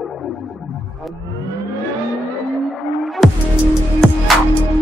Thank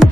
you.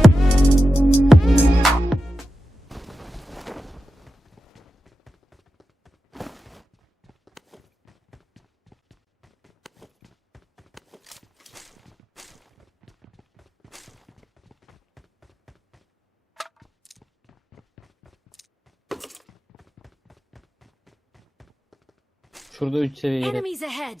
Şurada 3 seviye yelek Enemies ahead!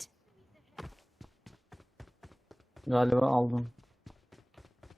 galiba aldım.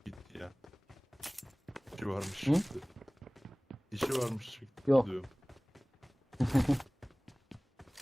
Gitti ya. İşi varmış Hı? İşi varmış. Yok.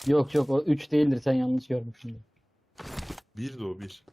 Yok yok o 3 değildir sen yanlış görmüşsün. Bir de o bir.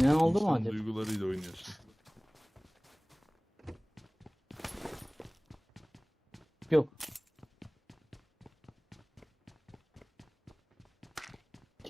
İnan oldu mu İnsan acaba? duygularıyla oynuyorsun. Yok.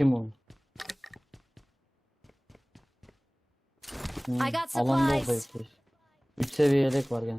Kim o? Hmm, I got alanda supplies. olsaydı keşke. 3 seviye yelek var gene.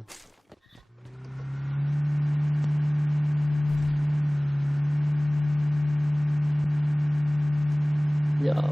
Ya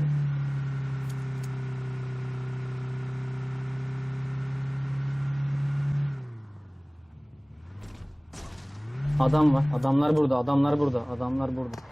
Adam var. Adamlar burada. Adamlar burada. Adamlar burada.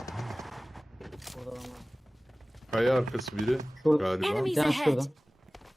Kaya arkası biri Şurada. galiba. Bir tanesi şurada.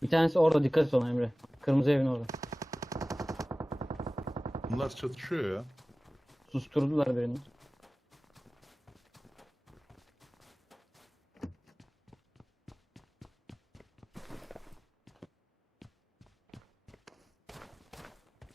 Bir tanesi orada. Dikkat et ona Emre. Kırmızı evin orada. Bunlar çatışıyor ya. Susturdular birini.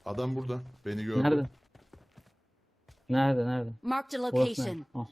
Adam burada. Beni gördü. Nerede? Nerede? Nerede? Marked a Orası nerede? location. Al.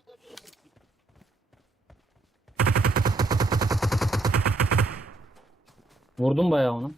Vurdum bayağı onu.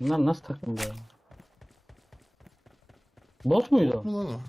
Bunlar nasıl takım böyle? Bot muydu o? mu lan o?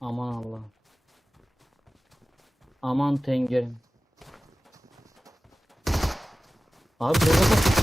Aman Allah. Aman tengerim. Abi burada bak.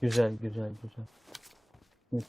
Güzel güzel güzel.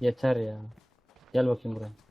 Yeter ya. Gel bakayım buraya.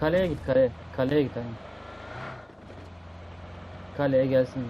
Kaleye git kaleye. Kaleye git aynen. Kaleye gelsin.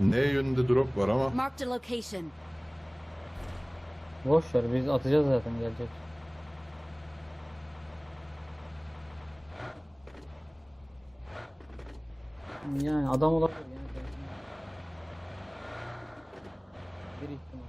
Ne yönünde drop var ama Marked a location. Boş ver biz atacağız zaten gelecek. Yani adam olabilir yani. Bir ihtimal.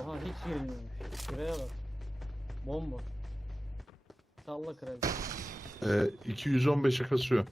Oha hiç girilmemiş. Şuraya bak. Bomba. Salla kraliçe. e, 215'e kasıyor.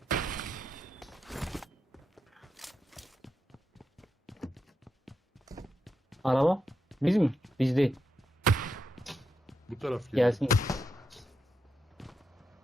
Araba? Biz mi? Biz değil. Bu taraf geliyor. Gelsin.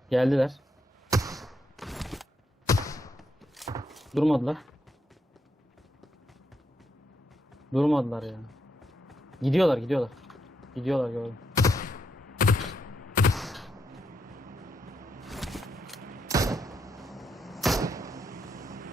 Geldiler. Durmadılar. Durmadılar ya. Gidiyorlar, gidiyorlar. Gidiyorlar gördüm.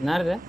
Nerede?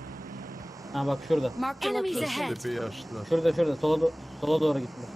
Ha bak şurada. Enemies ahead! Tepeyi açtılar. Şurada şurada sola do- sola doğru gittiler.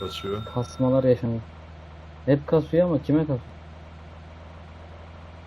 Kaçıyor. Kasmalar yaşanıyor. Hep kasıyor ama kime kasıyor?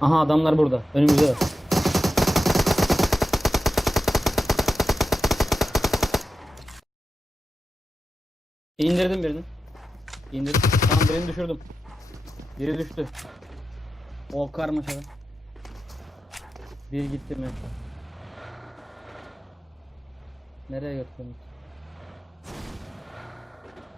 Aha adamlar burada. Önümüzde. İndirdim birini. İndirdim. Tamam birini düşürdüm. Biri düştü. O karmaşada. Bir gitti mi? Nereye götürdün?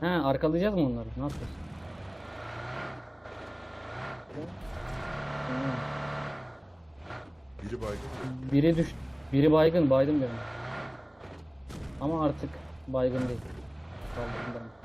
He arkalayacağız mı onları? Ne yapacağız? Biri baygın. Biri düş, biri baygın, baydın birini. Ama artık baygın değil. Kaldırdım ben.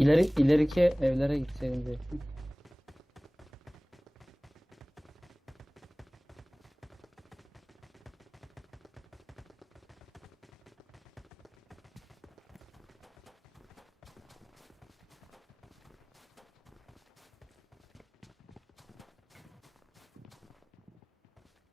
İleri ileriki evlere gitseydim diye.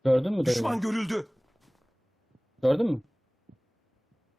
Gördün mü dayı? Düşman görüldü. Gördün mü?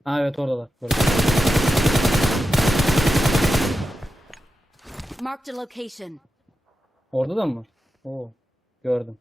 Ha evet oradalar. Gördüm. Marked a location. Orada da mı? Oo. Gördüm.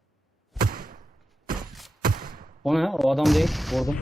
O ne? O adam değil. Vurdum.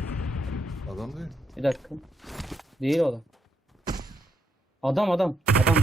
Adam değil. Bir dakika. Değil o adam. Adam adam. Adam.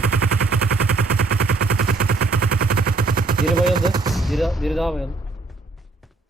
Biri bayıldı. Biri, biri daha bayıldı.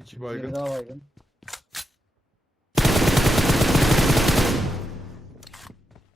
İki baygın. daha baygın.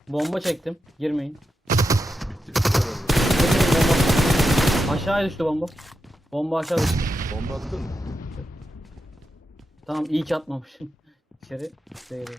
Bomba çektim. Girmeyin. Bitti bitti herhalde. Girmeyin bomba. Aşağıya düştü bomba. Bomba aşağı düştü. Bomba attın mı? Tamam iyi ki atmamışım. İçeri değil.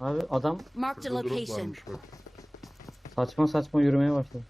Abi adam Marked a Burada drop location. varmış bak. saçma saçma yürümeye başladı.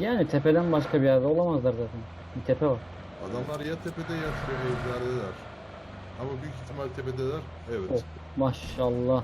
Yani tepeden başka bir yerde olamazlar zaten. Bir tepe var. Adamlar ya tepede ya şuraya evlerdeler. Ama büyük ihtimal tepedeler. Evet. Oh, maşallah.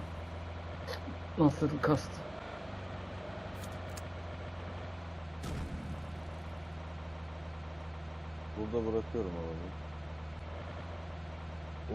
Nasıl kast? Burada bırakıyorum arabayı.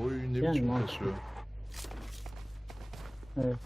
Oy ne Yani biçim kasıyor. Evet.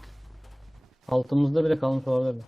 Altımızda bile kalmış olabilir.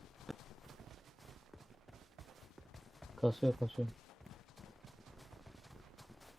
Kasıyor kasıyor.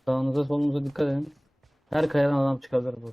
Sağınıza solunuza dikkat edin. Her kayadan adam çıkabilir bu.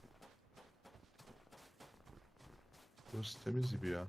Burası temiz gibi ya.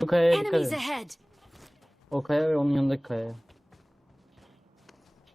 Şu kayaya dikkat Enemies edin. ahead. O kaya ve onun yanındaki kayaya.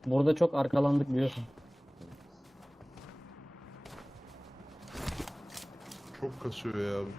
Burada çok arkalandık biliyorsun. Çok kasıyor ya.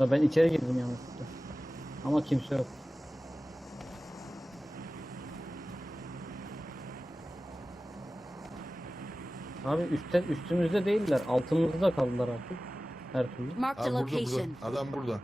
Ya ben içeri girdim yanlışlıkla. Ama kimse yok. Abi üstte, üstümüzde değiller. Altımızda kaldılar artık. Her türlü. Marked Ha a burada burada. Adam burada.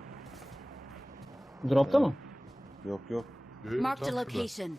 Dropta mı? Yok yok. A tam şurada. location.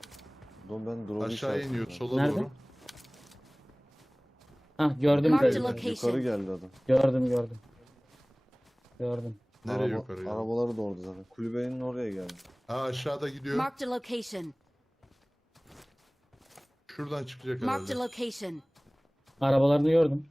Dur ben drop'u Aşağıya iniyor sola Nerede? doğru. Hah gördüm Marked galiba. location. Yukarı geldi adam. Gördüm gördüm. Gördüm. Nereye Araba- yukarı ya? Arabaları da orada zaten. Kulübenin oraya geldi. Ha aşağıda gidiyor. Marked a location. Şuradan çıkacak Marked a herhalde. location. Arabalarını gördüm.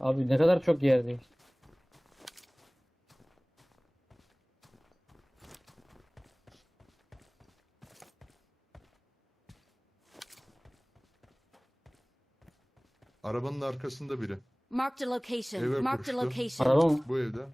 Abi ne kadar çok yerdeyiz. Arabanın arkasında biri. Marked a location. Eve Marked a koştu. location. Araba mı? Bu evde.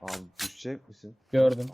Abi düşecek misin? Gördüm.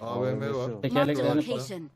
AVM var. Marked a falan. location.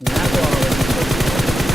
Nerede o araba?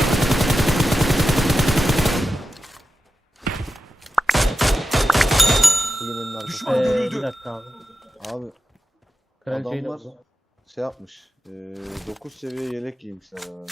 Kulübenin arkasında. Ee, bir dakika abi. Abi Kraliçeyi de adamlar vurdu. şey yapmış. E, 9 seviye yelek giymişler herhalde.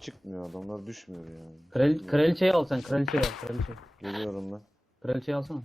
Çıkmıyor adamlar düşmüyor yani. Kral, kraliçeyi al sen. Kraliçeyi al. Kraliçeyi. Geliyorum ben. Kraliçeyi alsana.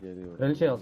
Geliyorum. Kraliçeyi al.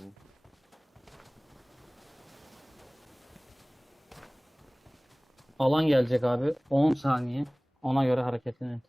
Alan gelecek abi. 10 saniye. Ona göre hareketini et.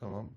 Tamam.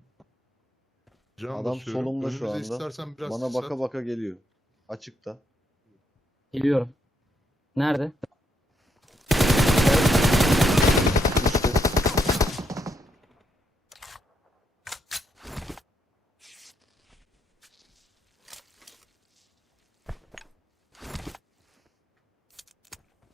Can Adam basıyorum. solumda şu Önümüze anda. istersen biraz Bana kısa. baka baka geliyor. Açıkta. Geliyorum. Nerede?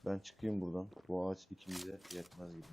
Ben çıkayım buradan. Bu ağaç ikimize yetmez gibi.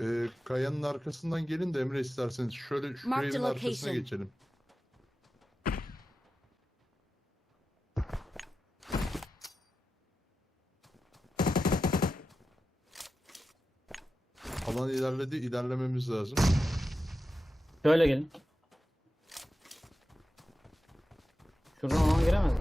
Ee, kayanın arkasından gelin de Emre isterseniz şöyle şu Marked arkasına geçelim. Alan ilerledi, ilerlememiz lazım. Şöyle gelin. Şuradan alana giremez mi?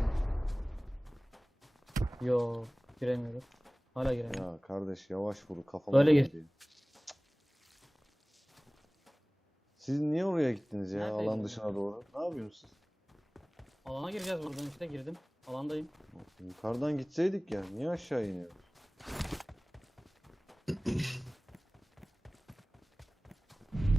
Yo giremiyoruz. Hala giremiyor. Ya kardeş yavaş vur kafama. Böyle gir. Siz niye oraya gittiniz ya Neredeyim alan ben? dışına doğru? Ne yapıyorsunuz siz? Alana gireceğiz buradan işte girdim. Alandayım. Yukarıdan gitseydik ya. Niye aşağı iniyoruz?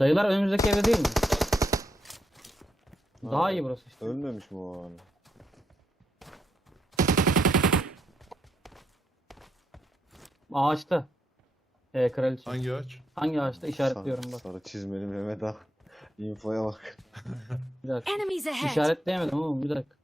Dayılar önümüzdeki evde değil mi? Daha Ha, iyi burası işte. Ölmemiş mi o hala? Ağaçta. Ee, kraliçe. hangi ağaç? Hangi ağaçta işaretliyorum bak. Sarı çizmeli Mehmet abi. Infoya bak. Bir dakika. Enemies ahead! İşaretleyemedim oğlum bir dakika.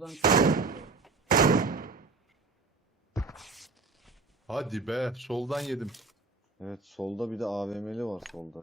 Buradan Hadi be, soldan yedim. Evet solda bir de AVM'li var solda.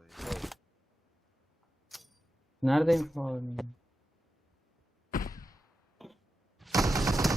neredeyim şu abi?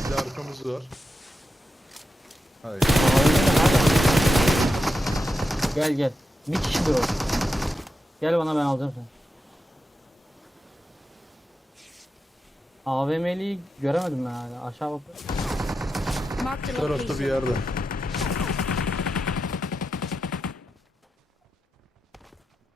Bir de arkamız var. Hayır. Gel gel. Bir kişidir o. Gel bana ben alacağım seni. AVM'liyi göremedim ben hala. Aşağı bak. Marked a Bu tarafta bir location. yerde.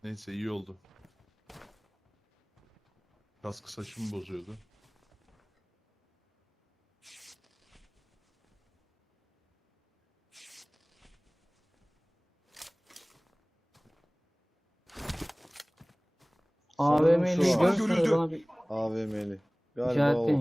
Neyse iyi oldu. Kaskı saçımı bozuyordu. AVM'liyi şu görürseniz bana bir AVM'li. Galiba o. ya.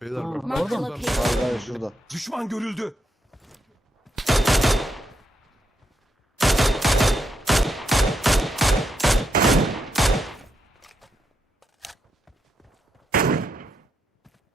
Beyler bak. Orada mı? location. Hayır hayır şurada. Düşman görüldü.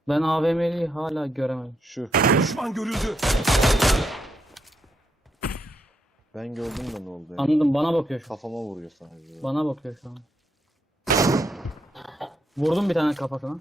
Ben AVM'liyi hala göremedim. Şu. Düşman görüldü. Ben gördüm de ne oldu ya. Anladım bana bakıyor şu an. Kafama vuruyor sadece. Bana bakıyor şu an. Vurdum bir tane kafasına.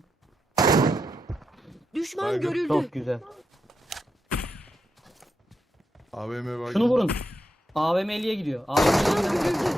Düşman Baygın. görüldü. Çok güzel. AVM var. Şunu vurun. AVM'liye gidiyor. AVM'liye gidiyor.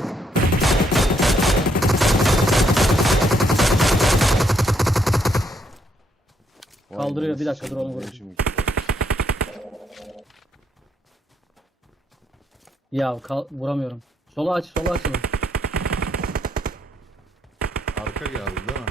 Kaldırıyor, bir dakika, dur, onu vurayım. ben şimdi. Ya kal- vuramıyorum. Sola aç, sola açılın. Arka geldi değil mi?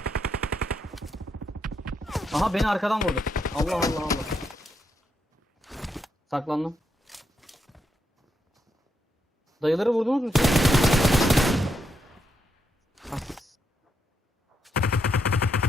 Aha beni arkadan vurdu. Allah Allah Allah. Saklandım. Dayıları vurdunuz mu siz? Az.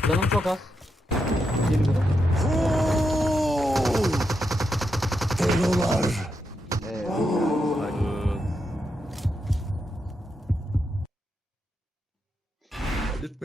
Canım çok az.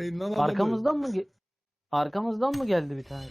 Yayından Arkamızdan mı arkamızdan mı geldi bir tane?